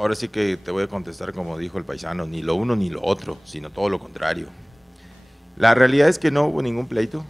ahora sí que te voy a contestar como dijo el paisano, ni lo uno ni lo otro, sino todo lo contrario. La realidad es que no hubo ningún pleito.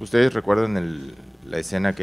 Ustedes recuerdan la escena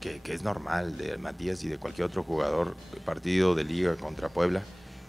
que, que es normal de Matías y de cualquier otro jugador, partido de liga contra Puebla,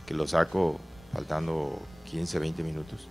que lo saco faltando 15, 20 minutos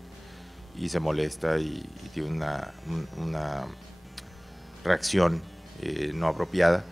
y se molesta y, tiene una, un- una reacción eh, no apropiada.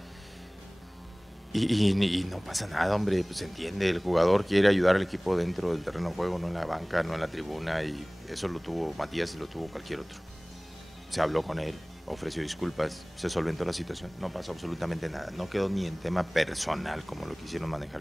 Y, y- y no pasa nada, hombre, pues entiende, el jugador quiere ayudar al equipo dentro del terreno de juego, no en la banca, no en la tribuna, y eso lo tuvo Matías y lo tuvo cualquier otro. Se habló con él, ofreció disculpas, se solventó la situación, no pasó absolutamente nada, no quedó ni en tema personal como lo quisieron manejar.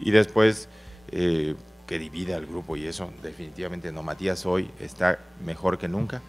Y después, eh, que divida al grupo y eso, definitivamente no. Matías hoy está mejor que nunca,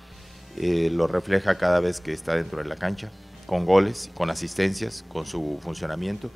eh, lo refleja cada vez que está dentro de la cancha, con goles, con asistencias, con su funcionamiento.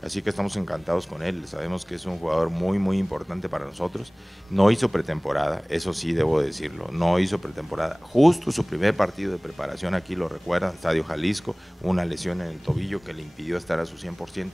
Así que estamos encantados con él. Sabemos que es un jugador muy, muy importante para nosotros. No hizo pretemporada, eso sí debo decirlo. No hizo pretemporada. Justo su primer partido de preparación, aquí lo recuerdan, Estadio Jalisco, una lesión en el tobillo que le impidió estar a su 100%.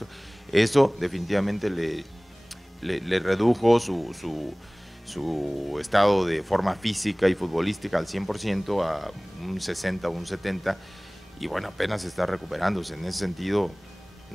Eso definitivamente le, le, redujo su, su, su estado de forma física y futbolística al 100% a un 60 o un 70 y bueno, apenas está recuperándose. En ese sentido,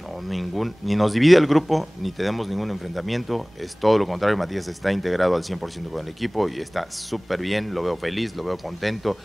no ningún, ni nos divide el grupo, ni tenemos ningún enfrentamiento. Es todo lo contrario, Matías está integrado al 100% con el equipo y está súper bien, lo veo feliz, lo veo contento.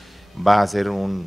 Va a ser un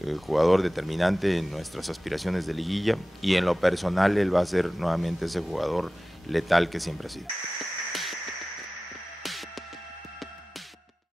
eh, jugador determinante en nuestras aspiraciones de liguilla y en lo personal él va a ser nuevamente ese jugador letal que siempre ha sido.